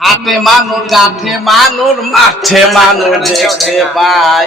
হাতে মানুষ গাঁথে মানুষ মাঠে মানুষ দেখতে পাই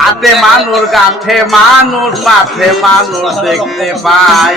হাতে মানুর গাঁথে মানুষ মাঠে মানুষ দেখতে পাই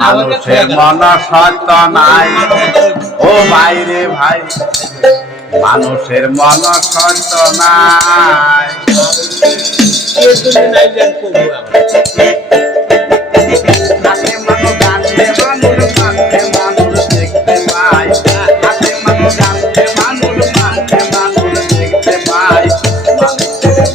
মানুষের মন সত্য নাই ও ভাই মানুষের মন সত্য নাই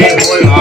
Oi, oi, oi.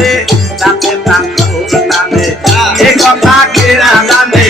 জানে রাতে প্রাণ টানে এ কথা কেরা জানে?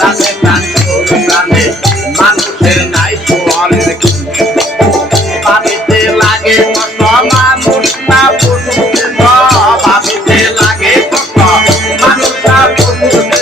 রাতে প্রাণ টানে মানুষের নাই সোয়ালের পানিতে লাগে কত মানুষ না পুরুষে ভাবিতে লাগে কত মানুষ না পুরুষে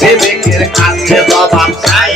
বিবেকের কাছে জবাব চাই।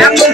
Yeah.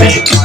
Thank you.